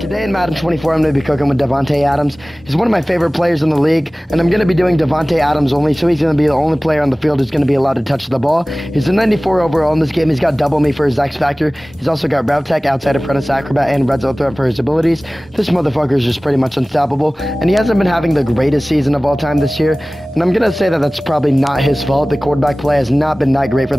Today in Madden 24, I'm going to be cooking with Davante Adams. He's one of my favorite players in the league, and I'm going to be doing Davante Adams only, so he's going to be the only player on the field who's going to be allowed to touch the ball. He's a 94 overall in this game. He's got double me for his X Factor. He's also got route tech, outside of apprentice acrobat, and red zone threat for his abilities. This motherfucker is just pretty much unstoppable, and he hasn't been having the greatest season of all time this year, and I'm going to say that that's probably not his fault. The quarterback play has not been that great for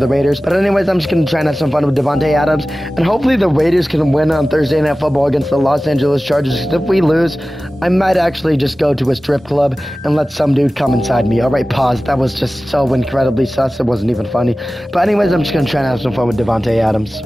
the Raiders, but anyways, I'm just going to try and have some fun with Davante Adams, and hopefully the Raiders can win on Thursday Night Football against the Los Angeles Chargers if we lose, I might actually just go to a strip club and let some dude come inside me. All right, pause. That was just so incredibly sus. It wasn't even funny. But anyways, I'm just gonna try and have some fun with Davante Adams.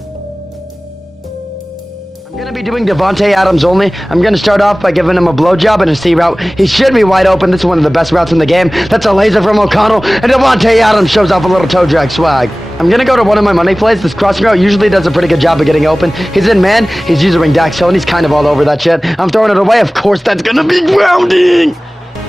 Gonna be doing Davante Adams only. I'm gonna start off by giving him a blowjob and a C route. He should be wide open. This is one of the best routes in the game. That's a laser from O'Connell, and Davante Adams shows off a little toe drag swag. I'm gonna go to one of my money plays. This crossing route usually does a pretty good job of getting open. He's in man. He's using Dax Hill, and he's kind of all over that shit. I'm throwing it away. Of course, that's gonna be grounding.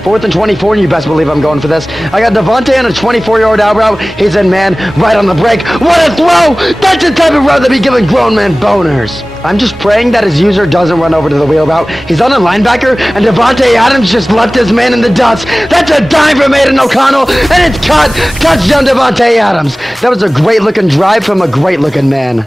Fourth and 24, and you best believe I'm going for this. I got Davante on a 24-yard out route. He's in man, right on the break. What a throw! That's the type of route that be giving grown men boners. I'm just praying that his user doesn't run over to the wheel route. He's on a linebacker, and Davante Adams just left his man in the dust. That's a dime from Aidan O'Connell, and it's caught. Touchdown Davante Adams. That was a great-looking drive from a great-looking man.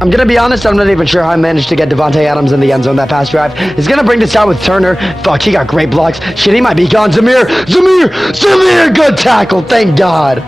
I'm gonna be honest, I'm not even sure how I managed to get Davante Adams in the end zone that pass drive. He's gonna bring this out with Turner. Fuck, he got great blocks. Shit, he might be gone. Zamir! Zamir! Zamir! Good tackle, thank God.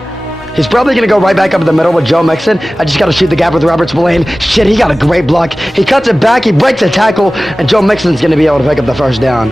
He's probably going to go right back up in the middle with Joe Mixon. I just got to shoot the gap with Roberts Spillane. Shit, he got a great block. He cuts it back, he breaks a tackle, and Joe Mixon's going to be able to pick up the first down.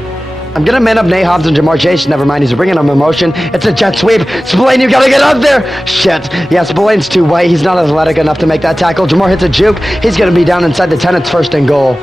I'm to man up Nate Hobbs and Ja'Marr Chase. Never mind, he's bringing him in motion. It's a jet sweep. Spillane, you got to get up there. Shit. Yeah, Spillane's too white. He's not athletic enough to make that tackle. Ja'Marr hits a juke. He's to be down inside the 10. It's first and goal.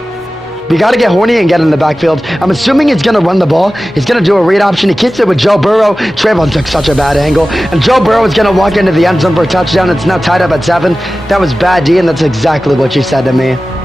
We got to get horny and get in the backfield. I'm assuming he's to run the ball. He's to do a read option. He keeps it with Joe Burrow. Trayvon took such a bad angle. And Joe Burrow is to walk into the end zone for a touchdown. It's now tied up at seven. That was bad D, and that's exactly what she said to me.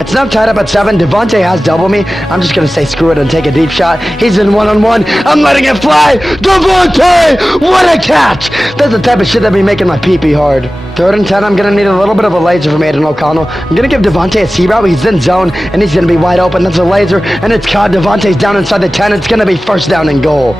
It's now tied up at seven. Davante has double me. I'm just gonna say screw it and take a deep shot. He's in one-on-one. I'm letting it fly. Davante! What a catch! That's the type of shit that be making my pee-pee hard. Third and ten, I'm gonna need a little bit of a laser from Aidan O'Connell. I'm gonna give Davante a C route. He's in zone and he's gonna be wide open. That's a laser and it's caught. Davante's down inside the 10. It's gonna be first down and goal.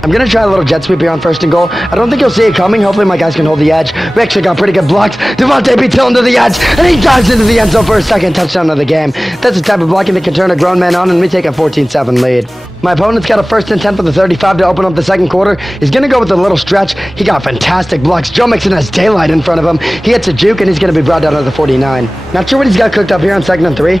I'm going to try a little jet sweep here on first and goal. I don't think you'll see it coming. Hopefully my guys can hold the edge. We actually got pretty good blocks. Davante beats Hill to the edge, and he dives into the end zone for a second touchdown of the game. That's the type of blocking that can turn a grown man on, and we take a 14-7 lead. My opponent's got a first and 10 for the 35 to open up the second quarter. He's going to go with a little stretch. He got fantastic blocks. Joe Mixon has daylight in front of him. He hits a juke, and he's going to be brought down to the 49. Not sure what he's got cooked up here on second and three.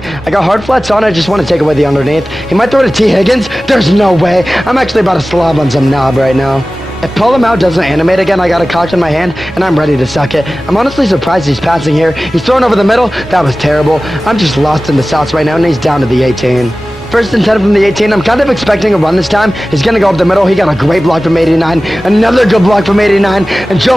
I got hard flats on. I just want to take away the underneath. He might throw to Tee Higgins. There's no way. I'm actually about to slob on some knob right now. If pull him out doesn't animate again, I got a cock in my hand, and I'm ready to suck it. I'm honestly surprised he's passing here. He's throwing over the middle. That was terrible. I'm just lost in the sauce right now, and he's down to the 18. First and 10 from the 18. I'm kind of expecting a run this time. He's going to go up the middle. He got a great block from 89. Another good block from 89. And Joe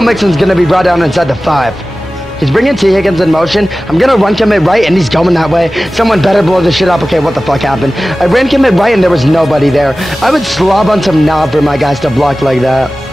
Mixon's going to be brought down inside the 5. He's bringing T. Higgins in motion. I'm going to run commit right, and he's going that way. Someone better blow this shit up. Okay, what the fuck happened? I ran commit right, and there was nobody there. I would slob on some knob for my guys to block like that.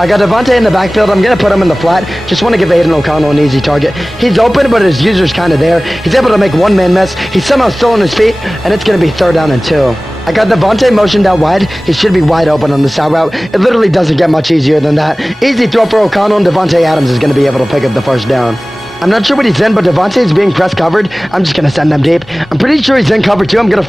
I got Davante in the backfield. I'm going to put him in the flat. Just want to give Aidan O'Connell an easy target. He's open, but his user's kind of there. He's able to make one man mess. He's somehow still on his feet, and it's going to be third down and two. I got Davante motioned out wide. He should be wide open on the side route. It literally doesn't get much easier than that. Easy throw for O'Connell, and Davante Adams is going to be able to pick up the first down. I'm not sure what he's in, but Davante is being press covered. I'm just to send them deep. I'm pretty sure he's in cover two. I'm to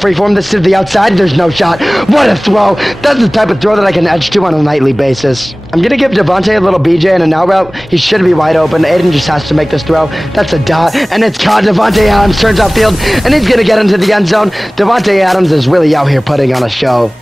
freeform this to the outside. There's no shot. What a throw. That's the type of throw that I can edge to on a nightly basis. I'm to give Davante a little BJ and a now route. He should be wide open. Aidan just has to make this throw. That's a dot, and it's caught. Davante Adams turns outfield, and he's to get into the end zone. Davante Adams is really out here putting on a show.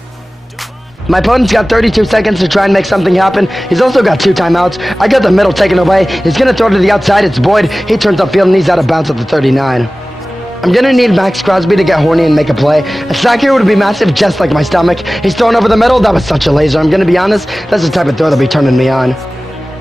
My opponent's got 32 seconds to try and make something happen. He's also got two timeouts. I got the middle taken away. He's going to throw to the outside. It's Boyd. He turns upfield and he's out of bounds at the 39. I'm going to need Maxx Crosby to get horny and make a play. A sack here would be massive, just like my stomach. He's throwing over the middle. That was such a laser. I'm going to be honest. That's the type of throw that'll be turning me on.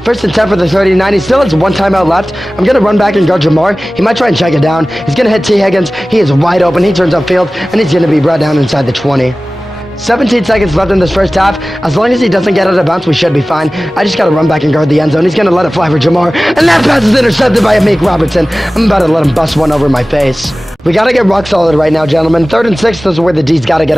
First and 10 for the 39. He still has one timeout left. I'm going to run back and guard Ja'Marr. He might try and check it down. He's going to hit T. Higgins. He is wide open. He turns upfield, and he's going to be brought down inside the 20. 17 seconds left in this first half. As long as he doesn't get out of bounds, we should be fine. I just gotta run back and guard the end zone. He's gonna let it fly for Ja'Marr. And that pass is intercepted by Amik Robertson. I'm about to let him bust one over my face. We gotta get rock solid right now, gentlemen. Third and six, this is where the D's gotta get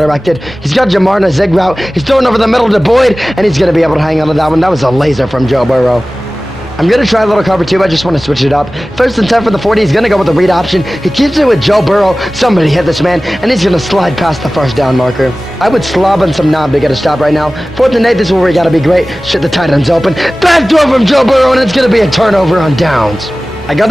erected. He's got Ja'Marr in a zig route. He's throwing over the middle to Boyd, and he's gonna be able to hang on to that one. That was a laser from Joe Burrow. I'm going to try a little cover two. I just want to switch it up. First and 10 for the 40. He's going to go with the read option. He keeps it with Joe Burrow. Somebody hit this man, and he's going to slide past the first down marker. I would slob on some knob to get a stop right now. Fourth and eight. This is where we got to be great. Shit, the tight end's open. Back throw from Joe Burrow, and it's going to be a turnover on downs. I got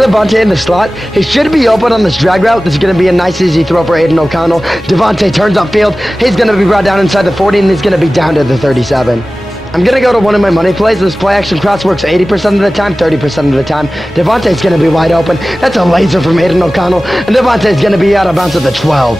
Davante in the slot. He should be open on this drag route. This is going to be a nice, easy throw for Aidan O'Connell. Davante turns upfield. He's going to be brought down inside the 40, and he's going to be down to the 37. I'm going to go to one of my money plays. This play action cross works 80% of the time, 30% of the time. Davante's going to be wide open. That's a laser from Aidan O'Connell. And Davante's going to be out of bounds at the 12.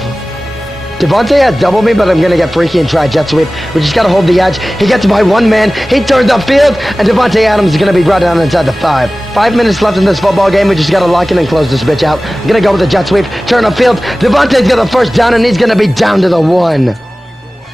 Davante has doubled me, but I'm going to get freaky and try jet sweep. We just got to hold the edge. He gets by one man. He turns upfield, and Davante Adams is going to be brought down inside the five. Five minutes left in this football game. We just got to lock in and close this bitch out. I'm going to go with the jet sweep, turn upfield. Davante's got the first down, and he's going to be down to the one.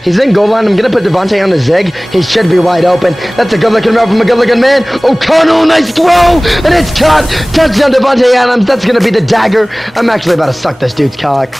He's in goal line. I'm going to put Davante on the zig. He should be wide open. That's a good-looking route from a good-looking man. O'Connell, nice throw. And it's caught. Touchdown Davante Adams. That's going to be the dagger. I'm actually about to suck this dude's cock.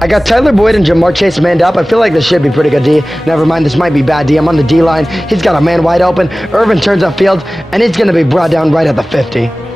I got Tyler Boyd and Ja'Marr Chase manned up. I feel like this should be pretty good D. Never mind, this might be bad D. I'm on the D line. He's got a man wide open. Irvin turns upfield, and he's going to be brought down right at the 50.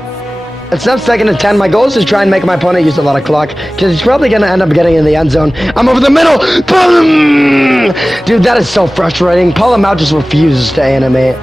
It's now second and 10. My goal is to try and make my opponent use a lot of clock because he's probably going to end up getting in the end zone. I'm over the middle. Boom! Dude, that is so frustrating. Paul Mount just refuses to animate.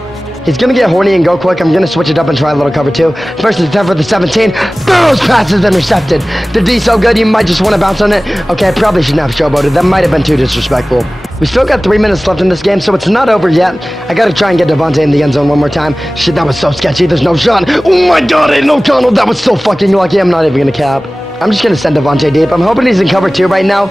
He's going to get horny and go quick. I'm going to switch it up and try a little cover two. First and 10 for the 17. Burrow's pass is intercepted. The D so good you might just want to bounce on it. Okay, I probably shouldn't have showboated. That might have been too disrespectful. We still got three minutes left in this game, so it's not over yet. I gotta try and get Davante in the end zone one more time. Shit, that was so sketchy. There's no shot. Oh my god, Aidan O'Connell. That was so fucking lucky. I'm not even gonna cap. I'm just gonna send Davante deep. I'm hoping he's in cover two right now.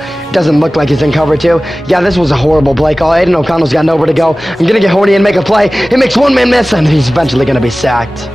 Doesn't look like he's in cover two. Yeah, this was a horrible play call. Aidan O'Connell's got nowhere to go. I'm gonna get horny and make a play. He makes one man miss, and he's eventually gonna be sacked.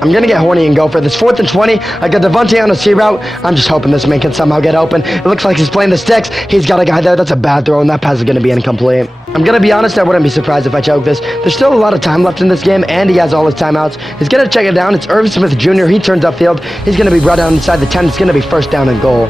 I'm gonna get horny and go for this. Fourth and 20. I got Davante on a C route. I'm just hoping this man can somehow get open. It looks like he's playing the sticks. He's got a guy there. That's a bad throw, and that pass is gonna be incomplete. I'm gonna be honest, I wouldn't be surprised if I choke this. There's still a lot of time left in this game, and he has all his timeouts. He's gonna check it down. It's Irv Smith Jr. He turns upfield. He's gonna be brought down inside the 10. It's gonna be first down and goal.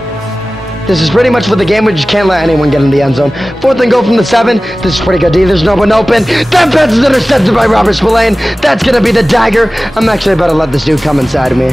This is pretty much for the game. We just can't let anyone get in the end zone. Fourth and goal from the seven. This is pretty good D. There's no one open. That pass is intercepted by Robert Spillane. That's going to be the dagger. I'm actually about to let this dude come inside of me.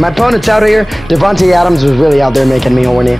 My opponent's out of here. Davante Adams was really out there making me horny.